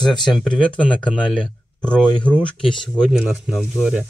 Всем привет! Вы на канале про игрушки. Сегодня у нас на обзоре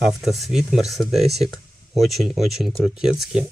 автосвит Мерседесик. Очень-очень крутецкий.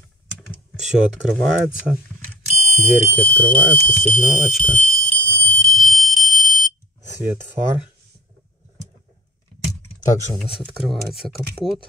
Все открывается. Дверки открываются, сигналочка. Свет фар. Также у нас открывается капот.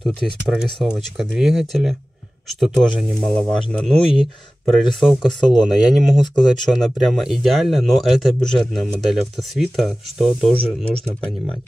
Тут есть прорисовочка двигателя что тоже немаловажно. Ну и прорисовка салона. Я не могу сказать, что она прямо идеальна, но это бюджетная модель автосвита, что тоже нужно понимать.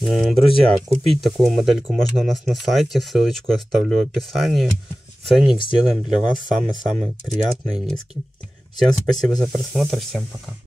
Друзья, купить такую модельку можно у нас на сайте, ссылочку я оставлю в описании. Ценник сделаем для вас самый-самый приятный и низкий. Всем спасибо за просмотр, всем пока.